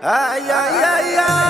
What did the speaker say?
Ai, ai, ai, ai.